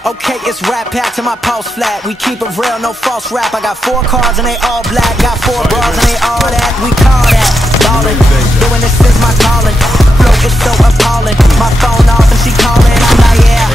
Okay, it's rap pack to my pulse flat. We keep it real, no false rap. I got four cards and they all black. Got four bras and they all that. We call that ballin'. Doing this is my calling. Flow is so appalling. My phone off and she calling. I'm like, yeah,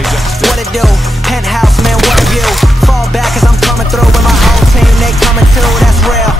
what it do? Penthouse, man, what a view. Fall back cause I'm coming through with my whole team. They coming too, that's real.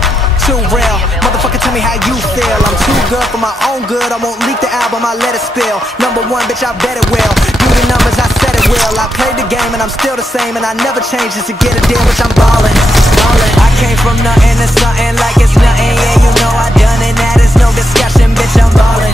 Too real. Motherfucker, tell me how you feel. I'm too good for my own good. I won't leak the album, I let it spill. Number one, bitch, I bet it will. Do the numbers, I said it will. I played the game and I'm still the same. And I never change just to get a deal, bitch, I'm ballin'. ballin'. I came from nothing to something like it's nothing. Yeah, you know I done it. That is no discussion, bitch, I'm ballin'.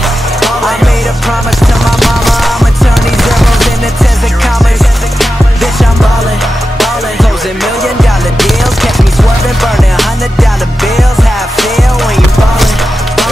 I made a promise to my mama. I'ma turn these zeros into tens and commas. Bitch, I'm ballin'. ballin'. Closing million dollar deals. Catch me swerving, burning hundred dollar bills. How I feel when you ballin'.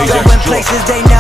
Going places they never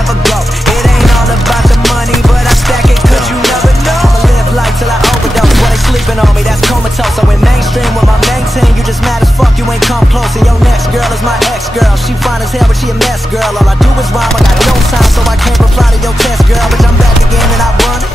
girl. She fine as hell, but she a mess girl. All I do is rhyme, I got no time, so I can't reply to your test, girl. Bitch, I'm back again and I run it.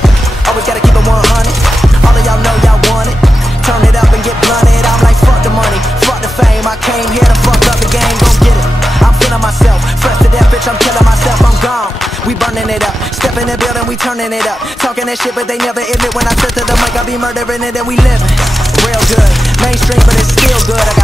Always gotta keep it 100. All of y'all know y'all want it. Turn it up and get blunted. I'm like, fuck the money, fuck the fame. I came here to fuck up the game, gon' get it. I'm feeling myself, fresh to death, bitch. I'm killing myself. I'm gone. We burning it up. Step in the building, we turning it up. Talking that shit, but they never admit when I sit to the mic, I be murdering it and we living real good. Mainstream, but it's still good.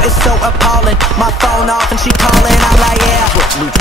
Is so appalling. My phone off and she calling. I'm like, yeah,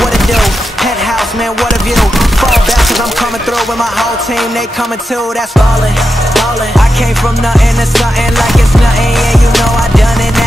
what it do? Penthouse, man, what a view. Fall back cause I'm coming through with my whole team. They coming too, that's ballin'. ballin'. I came from nothing to something like it's nothing. Yeah, you know I done it.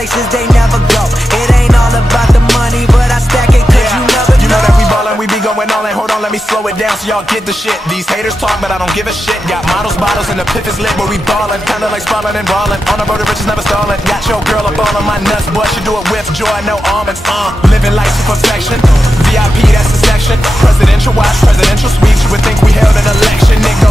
Places they never go. It ain't all about the money, but I stack it cause you never You know that we ballin', we be going all in. Hold on, let me slow it down so y'all get the shit. These haters talk, but I don't give a shit. Got models, bottles, and the piff is lit, but we ballin'. Kinda like sprawling and brawling. On the road to riches, never stallin'. Got your girl up all on my nuts, but she do it with joy, no almonds. Uh, living life to perfection. VIP, that's the section. Presidential watch, presidential suites.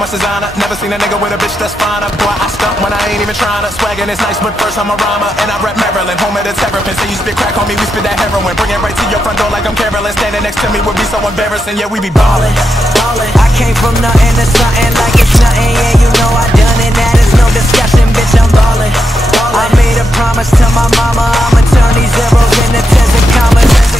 My designer Never seen a nigga with a bitch that's finer. Boy, I stunt when I ain't even trying to Swaggin' is nice, but first I'm a rhymer. And I rap Maryland, home of the terrapin Say you spit crack on me, we spit that heroin. Bring it right to your front door like I'm Carolyn. Standing next to me would be so embarrassing. Yeah, we be ballin', ballin' I came from nothing to something like it's nothing. Yeah, you know I did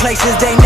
places they